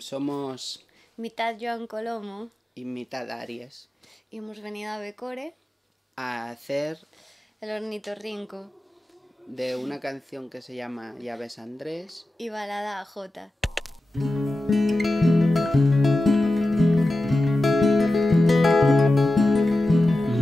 Somos mitad Joan Colomo. y mitad Aries. Y hemos venido a Becore a hacer el ornitorrinco. de una canción que se llama Llaves Andrés. Y balada a Jota.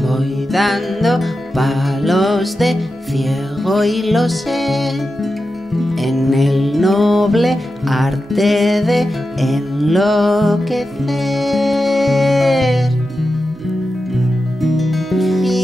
Voy dando palos de ciego y lo sé en el noble arte de enloquecer.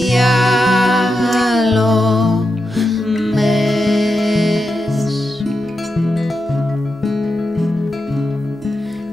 Ya lo ves.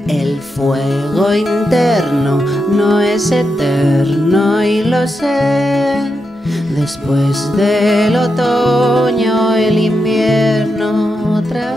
El fuego interno no es eterno y lo sé. Después del otoño, el invierno otra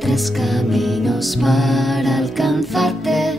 tres caminos para alcanzarte.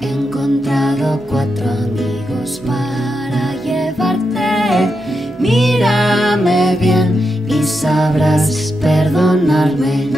He encontrado cuatro amigos para llevarte. Mírame bien y sabrás perdonarme.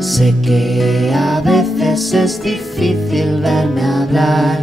Sé que a veces es difícil verme hablar.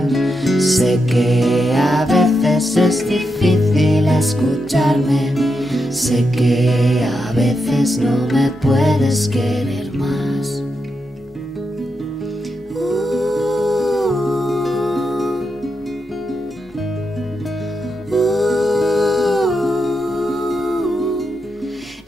Sé que a veces es difícil escucharme. Sé que a veces no me puedes querer más.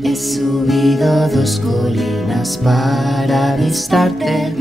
He subido dos colinas para avistarte.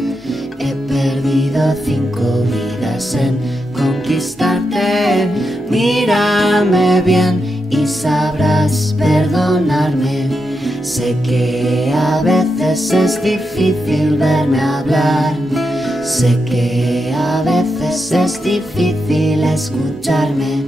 He perdido cinco vidas en conquistarte. Mírame bien y sabrás perdonarme. Sé que a veces es difícil verme hablar. Sé que a veces es difícil escucharme.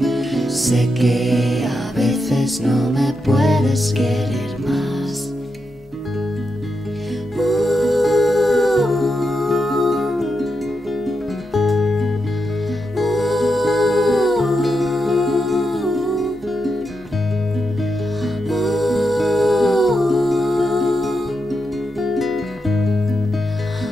Sé que a veces no me puedes querer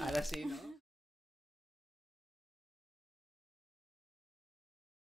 Ahora sí, ¿no?